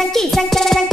tranqui, tranqui, tranqui.